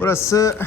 Burası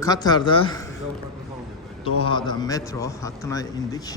Katar'da. Doha'da metro hattına indik.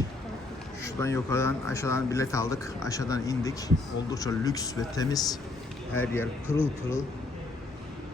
Şuradan yukarıdan aşağıdan bilet aldık. Aşağıdan indik. Oldukça lüks ve temiz. Her yer pırıl pırıl.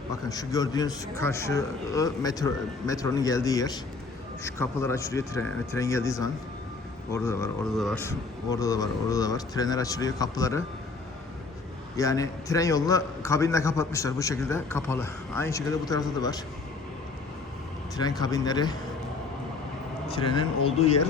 Bakın şu gördüğünüz karşı metro metronun geldiği yer. Şu kapılar açılıyor tren, tren geldiği zaman. Orada da var, orada da var, orada da var, orada da var. Trenler açılıyor kapıları. Yani tren yolunu kabinle kapatmışlar bu şekilde kapalı. Aynı şekilde bu tarafta da var. Tren kabinleri trenin olduğu yer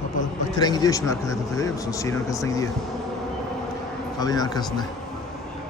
kapalı. Bak tren gidiyor şimdi arka tarafta görüyor musunuz? Şeyin arkasına gidiyor. Kabinin arkasında.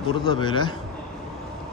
Burada da böyle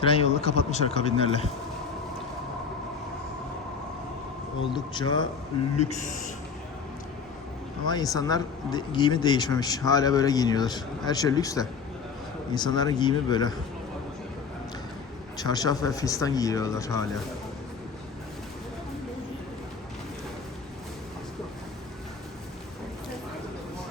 tren yolunu kapatmışlar kabinlerle. Oldukça lüks. Ama insanlar de- giyimi değişmemiş. Hala böyle giyiniyorlar. Her şey lüks de. İnsanların giyimi böyle. Çarşaf ve fistan giyiyorlar hala.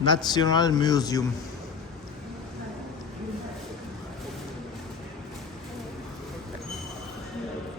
National Museum.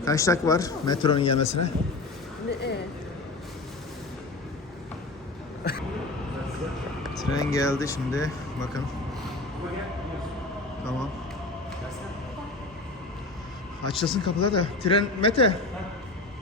Kaç dakika var metronun gelmesine? Tren geldi şimdi. Bakın. Tamam. Açılsın kapılar da. Tren Mete.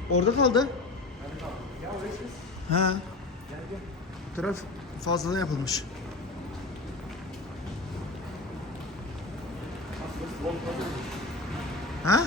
Orada kaldı. Ha. Taraf fazladan yapılmış. Ha?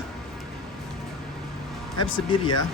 Hepsi bir ya.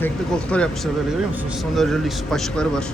Tekli koltuklar yapmışlar böyle görüyor musunuz? Son derece lüks başlıkları var.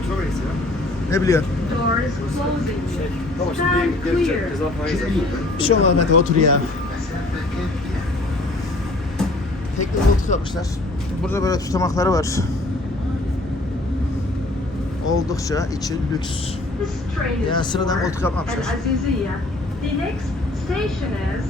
Oturamayız ya. Ne biliyorsun? Doors closing. Şey, tamam şimdi gelecek. Ceza. Bir şey olmaz Mete otur ya. Tekli koltuk yapmışlar. Burada böyle tutamakları var. Oldukça içi lüks. Yani sıradan koltuk yapmamışlar. The next station is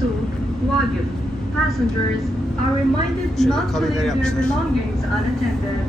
Souk Wagyu. Passengers are reminded not to leave their belongings unattended.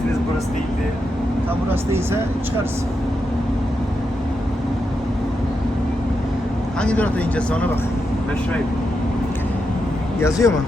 Sizin biletiniz burası değildi. Tam burası değilse çıkarız. Hangi durakta ineceğiz ona bak. Meşreyim. Yazıyor mu?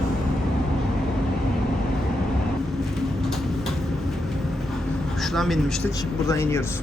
Şuradan binmiştik. Buradan iniyoruz.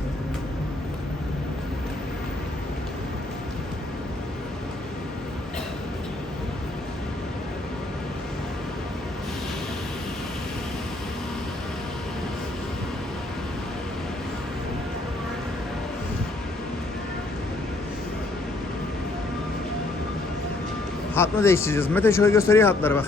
Hatını değiştireceğiz. Mete şöyle gösteriyor hatları bak.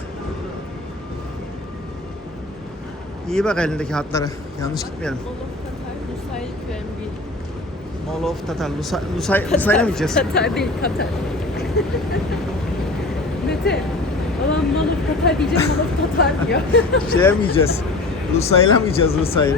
İyi bak elindeki hatları. Yanlış gitmeyelim. Mall of Tatar. Lusay, Lusay, Lusay'la mı gideceğiz? Katar değil Katar. Mete. Ulan Malof Katar diyeceğim Malof Tatar diyor. Şeye mi gideceğiz? Lusay'la mı gideceğiz Lusay'la?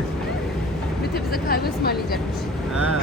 Mete bize kahve ısmarlayacakmış. Ha,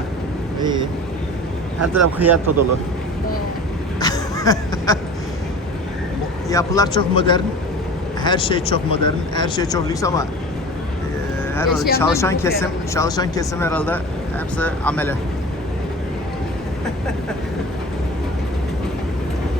iyi. Her taraf hıyarla dolu. Yapılar çok modern. Her şey çok modern. Her şey çok lüks ama e, herhalde Yaşayanlar çalışan kesim, herhalde. çalışan kesim herhalde hepsi amele.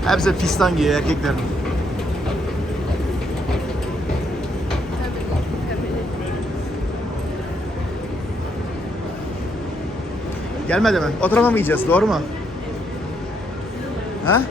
hepsi fistan giyiyor erkekler. Tabii, tabii. Gelmedi mi? O tarafa mı gideceğiz? Doğru mu? Ha?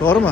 Doğru mu?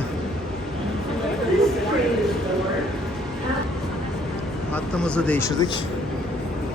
Hattımızı değiştirdik.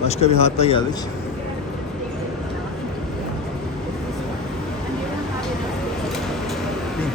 Başka bir hatta geldik. Bin.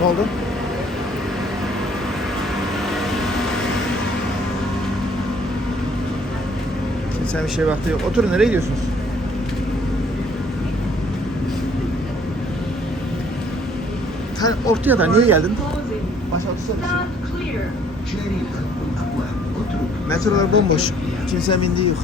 Ne oldu? Kimse bir şey baktı yok. Oturun nereye gidiyorsunuz? Sen ortaya da niye geldin? Başa otursana. Metrolar bomboş. Kimse bindiği yok.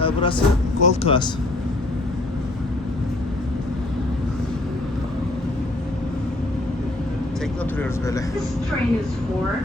Ha, burası Gold Class. Tekne oturuyoruz böyle.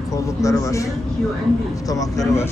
Kollukları var. Tutamakları var.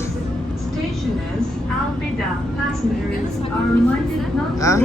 Ha?